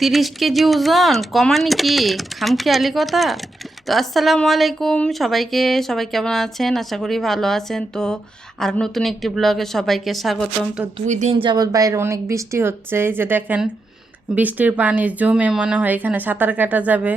তিরিশ কেজি ওজন, কমানি কি? খামখেয়ালি কথা? তো আসসালামু আলাইকুম সবাইকে, সবাই কেমন আছেন? আশা করি ভালো আছেন। তো আর নতুন একটি ব্লগে সবাইকে স্বাগতম। তো দুই দিন যাবৎ বাইরে অনেক বৃষ্টি হচ্ছে। এই যে দেখেন, বৃষ্টির পানি জমে মনে হয় এখানে সাঁতার কাটা যাবে।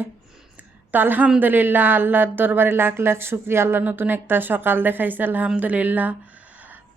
তো আলহামদুলিল্লাহ, আল্লাহর দরবারে লাখ লাখ শুক্রিয়া। আল্লাহ নতুন একটা সকাল দেখাইছে, আলহামদুলিল্লাহ।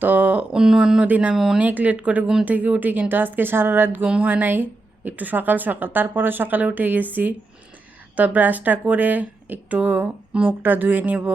তো অন্য অন্য দিন আমি অনেক লেট করে ঘুম থেকে উঠি, কিন্তু আজকে সারা রাত ঘুম হয় নাই। একটু সকাল সকাল, তারপরে সকালে উঠে গেছি। তো ব্রাশটা করে একটু মুখটা ধুয়ে নিব,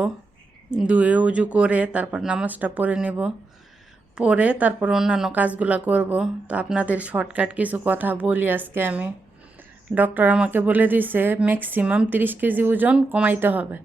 ধুয়ে উজু করে তারপর নামাজটা পড়ে নেব। পরে তারপর অন্যান্য কাজগুলো করব। তো আপনাদের শর্টকাট কিছু কথা বলি আজকে আমি। ডক্টর আমাকে বলে দিছে ম্যাক্সিমাম তিরিশ কেজি ওজন কমাইতে হবে।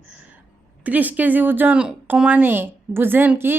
তিরিশ কেজি ওজন কমানি, বুঝেন কি?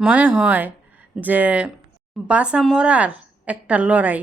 মনে হয় যে বাসা মরার একটা লড়াই।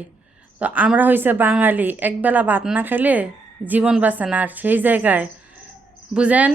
তো আমরা হইছে বাঙালি, একবেলা ভাত না খেলে জীবন বাঁচে না আর সেই জায়গায়। বুঝেন?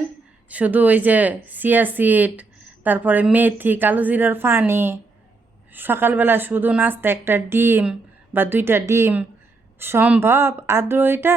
শুধু ওই যে সিয়া সিট তারপরে মেথি, কালো জিরার পানি, সকালবেলা শুধু নাস্তা, একটা ডিম বা দুইটা ডিম, সম্ভব? আদৌ এটা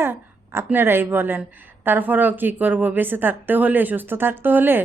আপনারাই বলেন। তারপরেও কি করব? বেঁচে থাকতে হলে, সুস্থ থাকতে হলে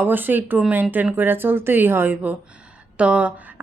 অবশ্যই একটু মেনটেন করে চলতেই হইব। তো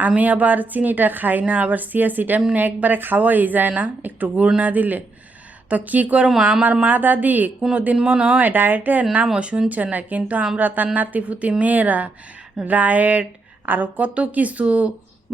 আমি আবার চিনিটা খাই না, আবার সিয়াসিড এমনি একবারে খাওয়াই যায় না, একটু গুড় না দিলে। তো কি করব? আমার মা দাদি কোনো দিন মনে হয় ডায়েটের নামও শুনছে না, কিন্তু আমরা তার নাতিপুতি মেয়েরা ডায়েট আরও কত কিছু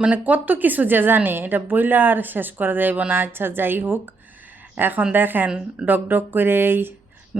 মানে কত কিছু যে জানি, এটা বইলে আর শেষ করা যাইব না। আচ্ছা যাই হোক, এখন দেখেন, ডক ডক করে এই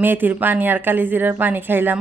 মেথির পানি আর কালিজিরার পানি খাইলাম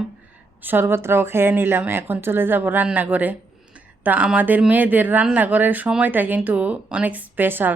শরবতটাও খেয়ে নিলাম, এখন চলে যাব রান্না রান্নাঘরে। তা আমাদের মেয়েদের রান্নাঘরের সময়টা কিন্তু অনেক স্পেশাল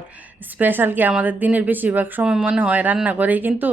স্পেশাল কি আমাদের দিনের বেশিরভাগ সময় মনে হয় রান্নাঘরেই কিন্তু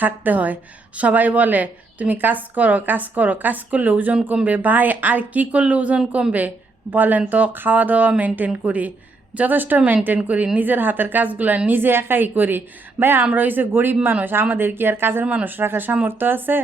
থাকতে হয়। সবাই বলে, তুমি কাজ করো কাজ করো, কাজ করলে ওজন কমবে। ভাই, আর কি করলে ওজন কমবে? বলেন তো খাওয়া দাওয়া মেনটেন করি। যথেষ্ট মেনটেন করি। নিজের হাতের কাজগুলো নিজে একাই করি। ভাই, আমরা হয়েছে গরিব মানুষ। আমাদের কি আর কাজের মানুষ রাখার সামর্থ্য আছে?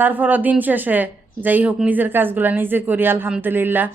তারপরও দিন শেষে যাই হোক নিজের কাজগুলো নিজে করি, আলহামদুলিল্লাহ।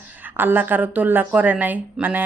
আল্লাহ কারও তোল্লা করে নাই মানে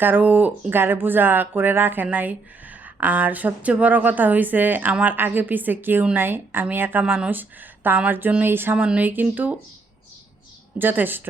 কারও গাড়ে বোঝা করে রাখে নাই। আর সবচেয়ে বড় কথা হয়েছে আমার আগে পিছে কেউ নাই, আমি একা মানুষ। তা আমার জন্য এই সামান্যই কিন্তু যথেষ্ট।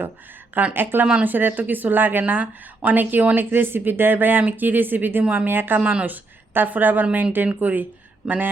কারণ একলা মানুষের এত কিছু লাগে না। অনেকে অনেক রেসিপি দেয়, ভাই, আমি কি রেসিপি দিব আমি একা মানুষ। তারপরে আবার মেনটেন করি। মানে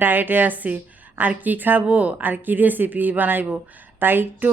ডায়েটে আছি। আর কি খাব, আর কি রেসিপি বানাইবো, তাই একটু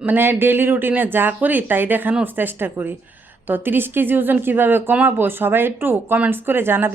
মানে ডেলি রুটিনে যা করি তাই দেখানোর চেষ্টা করি। তো তিরিশ কেজি ওজন কীভাবে কমাবো সবাই একটু কমেন্টস করে জানাবে।